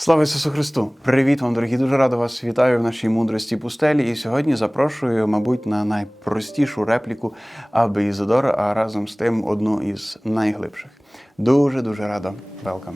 Слава Ісусу Христу! Привіт вам, дорогі! Дуже радо вас вітаю в нашій мудрості пустелі. І сьогодні запрошую, мабуть, на найпростішу репліку Аби Ізодора, а разом з тим одну із найглибших. Дуже дуже радо. Велкам.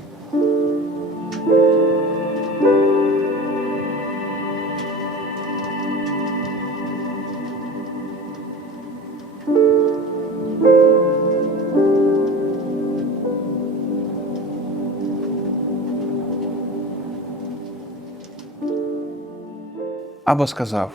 Або сказав: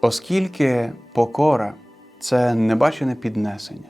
оскільки покора це небачене піднесення,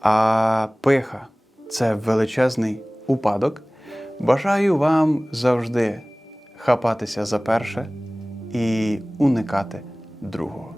а пиха це величезний упадок, бажаю вам завжди хапатися за перше і уникати другого.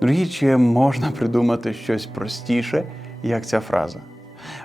Дорогі, чи можна придумати щось простіше, як ця фраза?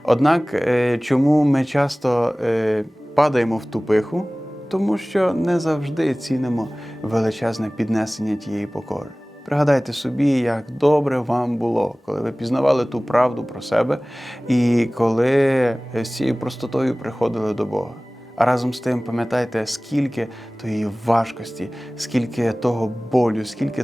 Однак, е, чому ми часто е, падаємо в ту пиху? Тому що не завжди цінимо величезне піднесення тієї покори. Пригадайте собі, як добре вам було, коли ви пізнавали ту правду про себе, і коли з цією простотою приходили до Бога. А разом з тим пам'ятайте, скільки тої важкості, скільки того болю, скільки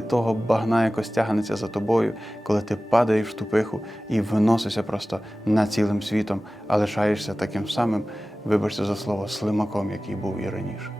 того багна, якось тяганеться за тобою, коли ти падаєш в ту пиху і виносишся просто над цілим світом, а лишаєшся таким самим, вибачте за слово, слимаком, який був і раніше.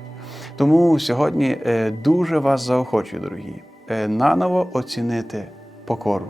Тому сьогодні е, дуже вас заохочую, дорогі, е, наново оцінити покору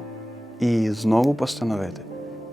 і знову постановити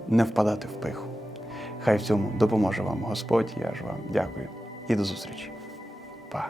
не впадати в пиху. Хай в цьому допоможе вам Господь. Я ж вам дякую і до зустрічі. Па!